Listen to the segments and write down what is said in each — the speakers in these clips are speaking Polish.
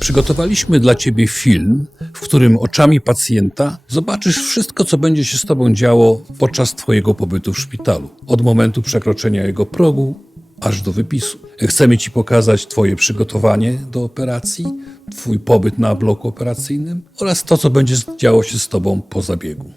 Przygotowaliśmy dla Ciebie film, w którym oczami pacjenta zobaczysz wszystko, co będzie się z Tobą działo podczas Twojego pobytu w szpitalu. Od momentu przekroczenia jego progu aż do wypisu. Chcemy Ci pokazać Twoje przygotowanie do operacji, Twój pobyt na bloku operacyjnym oraz to, co będzie działo się z Tobą po zabiegu.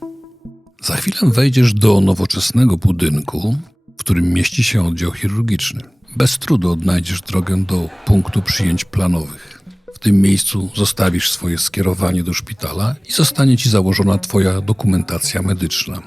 Za chwilę wejdziesz do nowoczesnego budynku, w którym mieści się oddział chirurgiczny. Bez trudu odnajdziesz drogę do punktu przyjęć planowych. Tym miejscu zostawisz swoje skierowanie do szpitala i zostanie ci założona Twoja dokumentacja medyczna.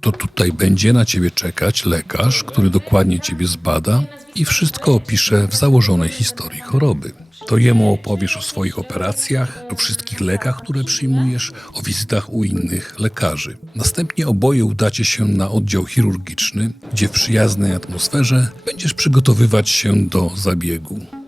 To tutaj będzie na Ciebie czekać lekarz, który dokładnie Ciebie zbada i wszystko opisze w założonej historii choroby. To jemu opowiesz o swoich operacjach, o wszystkich lekach, które przyjmujesz, o wizytach u innych lekarzy. Następnie oboje udacie się na oddział chirurgiczny, gdzie w przyjaznej atmosferze będziesz przygotowywać się do zabiegu.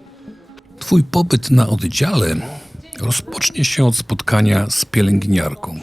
Twój pobyt na oddziale rozpocznie się od spotkania z pielęgniarką,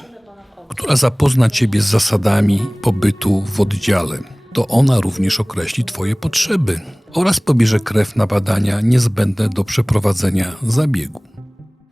która zapozna Ciebie z zasadami pobytu w oddziale. To ona również określi Twoje potrzeby oraz pobierze krew na badania niezbędne do przeprowadzenia zabiegu.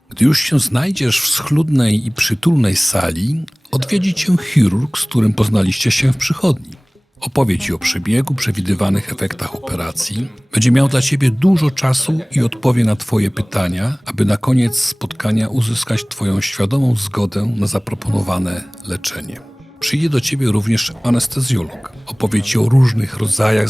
Gdy już się znajdziesz w schludnej i przytulnej sali, odwiedzi cię chirurg, z którym poznaliście się w przychodni. Opowie ci o przebiegu, przewidywanych efektach operacji. Będzie miał dla ciebie dużo czasu i odpowie na twoje pytania, aby na koniec spotkania uzyskać twoją świadomą zgodę na zaproponowane leczenie. Przyjdzie do ciebie również anestezjolog. Opowie ci o różnych rodzajach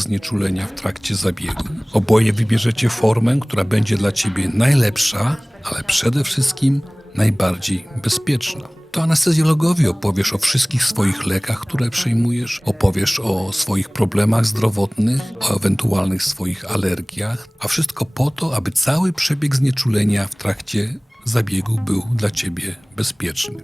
znieczulenia w trakcie zabiegu. Oboje wybierzecie formę, która będzie dla ciebie najlepsza, ale przede wszystkim najbardziej bezpieczna. To anestezjologowi opowiesz o wszystkich swoich lekach, które przyjmujesz, opowiesz o swoich problemach zdrowotnych, o ewentualnych swoich alergiach, a wszystko po to, aby cały przebieg znieczulenia w trakcie zabiegu był dla ciebie bezpieczny.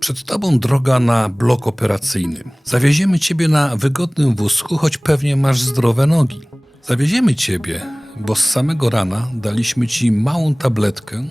Przed tobą droga na blok operacyjny. Zawieziemy ciebie na wygodnym wózku, choć pewnie masz zdrowe nogi. Zawieziemy ciebie, bo z samego rana daliśmy ci małą tabletkę,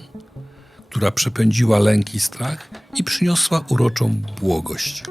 która przepędziła lęk i strach i przyniosła uroczą błogość.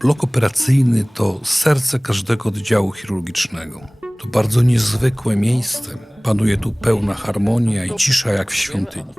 Blok operacyjny to serce każdego oddziału chirurgicznego. To bardzo niezwykłe miejsce. Panuje tu pełna harmonia i cisza jak w świątyni.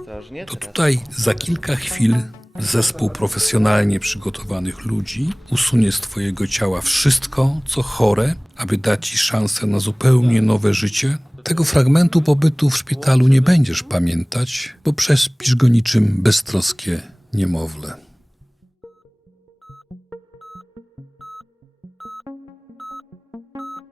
To tutaj za kilka chwil zespół profesjonalnie przygotowanych ludzi usunie z Twojego ciała wszystko, co chore, aby dać Ci szansę na zupełnie nowe życie. Tego fragmentu pobytu w szpitalu nie będziesz pamiętać, bo przespisz go niczym beztroskie niemowlę.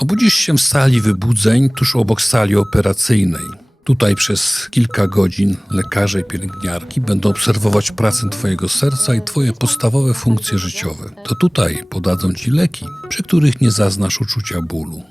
Obudzisz się w sali wybudzeń tuż obok sali operacyjnej. Tutaj przez kilka godzin lekarze i pielęgniarki będą obserwować pracę Twojego serca i Twoje podstawowe funkcje życiowe. To tutaj podadzą Ci leki, przy których nie zaznasz uczucia bólu.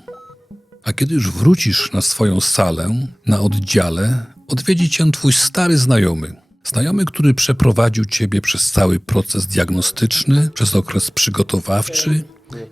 A kiedy już wrócisz na swoją salę, na oddziale, odwiedzi Cię Twój stary znajomy. Znajomy, który przeprowadził Ciebie przez cały proces diagnostyczny, przez okres przygotowawczy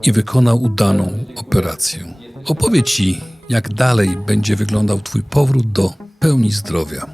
i wykonał udaną operację. Opowie Ci, jak dalej będzie wyglądał Twój powrót do pełni zdrowia.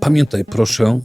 Pamiętaj proszę,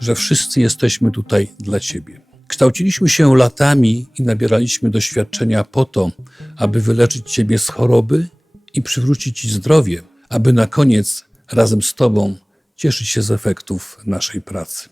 że wszyscy jesteśmy tutaj dla Ciebie. Kształciliśmy się latami i nabieraliśmy doświadczenia po to, aby wyleczyć Ciebie z choroby i przywrócić Ci zdrowie, aby na koniec razem z Tobą cieszyć się z efektów naszej pracy.